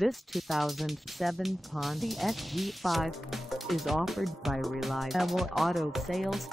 This 2007 Pontiac G5 is offered by Reliable Auto Sales.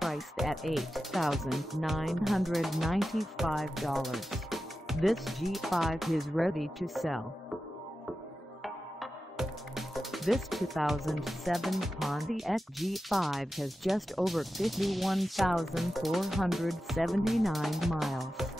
Priced at $8,995, this G5 is ready to sell. This 2007 Pontiac G5 has just over 51,479 miles.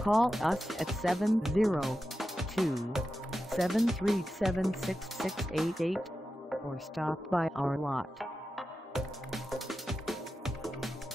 Call us at 702-737-6688 or stop by our lot.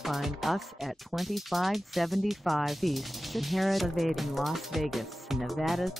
Find us at 2575 East Sahara Ave in Las Vegas, Nevada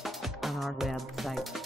on our website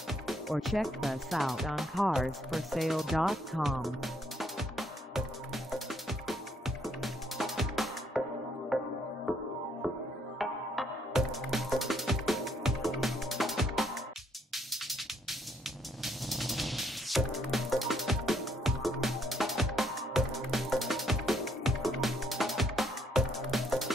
or check us out on carsforsale.com.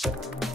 Thank